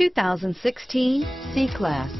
2016 C-Class.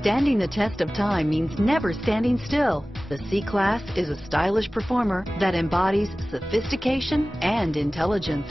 Standing the test of time means never standing still. The C-Class is a stylish performer that embodies sophistication and intelligence.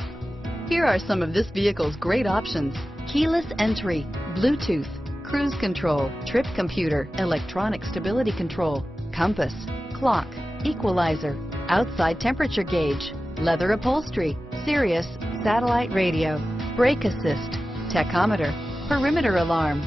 Here are some of this vehicle's great options. Keyless entry, Bluetooth, cruise control, trip computer, electronic stability control, compass, clock, equalizer, outside temperature gauge, leather upholstery, Sirius, satellite radio, brake assist, tachometer, perimeter alarm,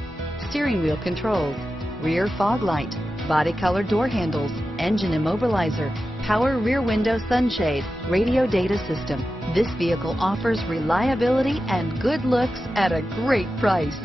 steering wheel controls, rear fog light, body color door handles, engine immobilizer, power rear window sunshade, radio data system. This vehicle offers reliability and good looks at a great price.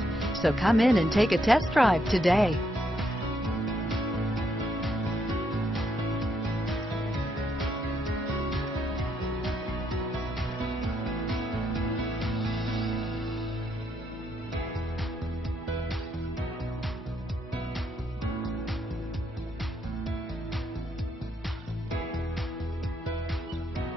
So come in and take a test drive today.